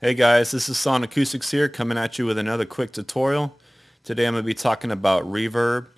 Hey guys, this is Sonicoustics here coming at you with another quick tutorial. Today I'm going to be talking about reverb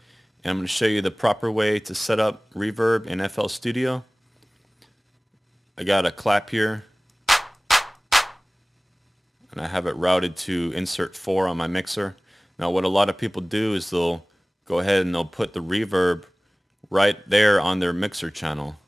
and I'm going to show you the proper way to set up reverb in FL Studio. I got a clap here and I have it routed to insert 4 on my mixer. Now what a lot of people do is they'll go ahead and they'll put the reverb right there on their mixer channel.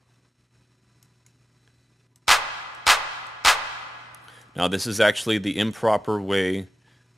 Now this is actually the improper way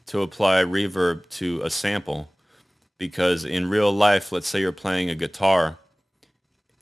to apply reverb to a sample because in real life, let's say you're playing a guitar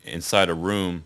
inside a room,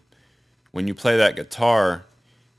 when you play that guitar,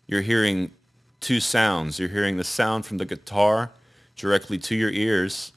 you're hearing two sounds. You're hearing the sound from the guitar directly to your ears,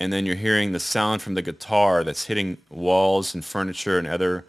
and then you're hearing the sound from the guitar that's hitting walls and furniture and other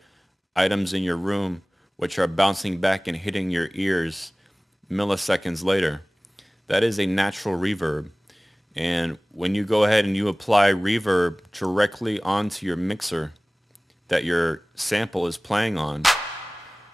items in your room, which are bouncing back and hitting your ears milliseconds later. That is a natural reverb. And when you go ahead and you apply reverb directly onto your mixer that your sample is playing on,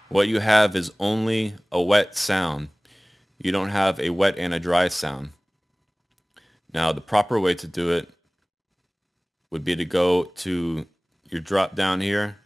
what you have is only a wet sound. You don't have a wet and a dry sound. Now the proper way to do it would be to go to your drop down here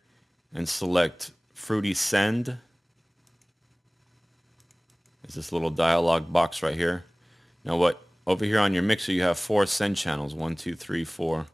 and select Fruity Send. There's this little dialog box right here. Now what over here on your mixer you have four send channels. One, two, three, four.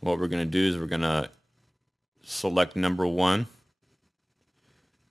What we're going to do is we're going to select number one.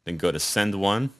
Then go to send one.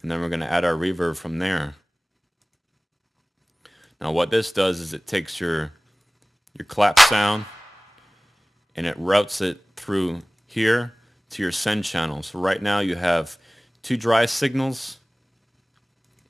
And then we're going to add our reverb from there. Now what this does is it takes your your clap sound and it routes it through here to your send channel. So right now you have two dry signals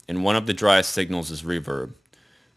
and one of the dry signals is reverb.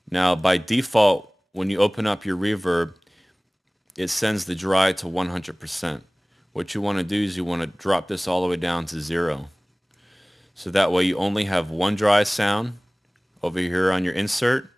Now by default, when you open up your reverb, it sends the dry to 100%. What you want to do is you want to drop this all the way down to zero. So that way you only have one dry sound over here on your insert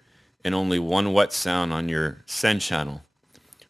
and only one wet sound on your send channel.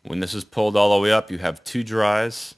When this is pulled all the way up, you have two dries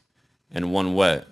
and one wet.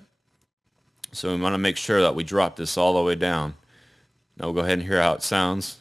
So we want to make sure that we drop this all the way down. Now we'll go ahead and hear how it sounds.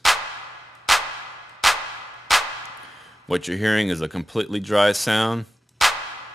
What you're hearing is a completely dry sound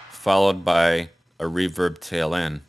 followed by a reverb tail end.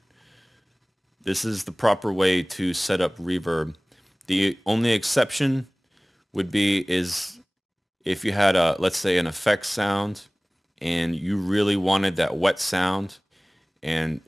This is the proper way to set up reverb. The only exception would be is if you had a, let's say an effect sound and you really wanted that wet sound and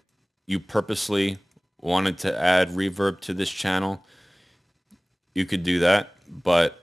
you purposely wanted to add reverb to this channel, you could do that. But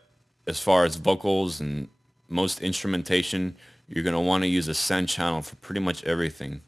as far as vocals and most instrumentation, you're going to want to use a send channel for pretty much everything.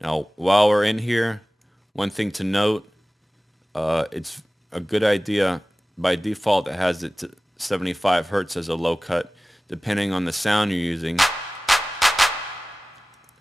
Now, while we're in here, one thing to note, uh, it's a good idea. By default, it has it to 75 hertz as a low cut. Depending on the sound you're using,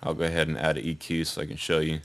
I'll go ahead and add an EQ so I can show you.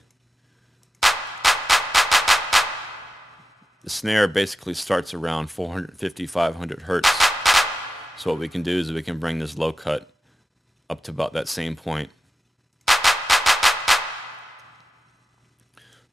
The snare basically starts around 450, 500 hertz. So what we can do is we can bring this low cut up to about that same point.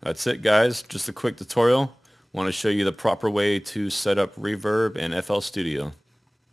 That's it guys, just a quick tutorial. Want to show you the proper way to set up reverb in FL Studio.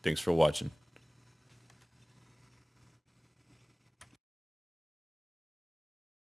Thanks for watching.